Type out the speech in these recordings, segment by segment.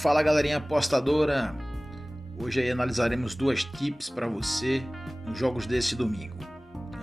Fala galerinha apostadora! Hoje aí analisaremos duas tips para você nos jogos desse domingo,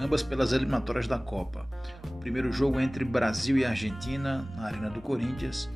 ambas pelas eliminatórias da Copa. O primeiro jogo é entre Brasil e Argentina na Arena do Corinthians.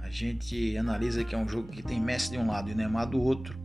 A gente analisa que é um jogo que tem Messi de um lado e Neymar do outro.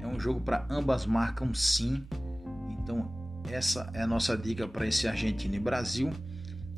É um jogo para ambas marcam sim. Então essa é a nossa dica para esse Argentina e Brasil.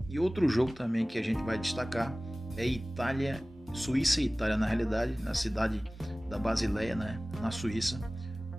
E outro jogo também que a gente vai destacar é Itália Suíça e Itália, na realidade, na cidade da Basileia, né, na Suíça,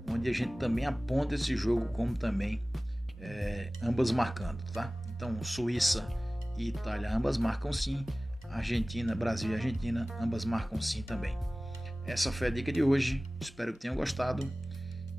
onde a gente também aponta esse jogo como também é, ambas marcando, tá? Então, Suíça e Itália ambas marcam sim, Argentina, Brasil e Argentina ambas marcam sim também. Essa foi a dica de hoje, espero que tenham gostado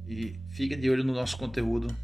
e fique de olho no nosso conteúdo.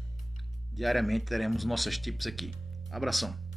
Diariamente teremos nossas tips aqui. Abração!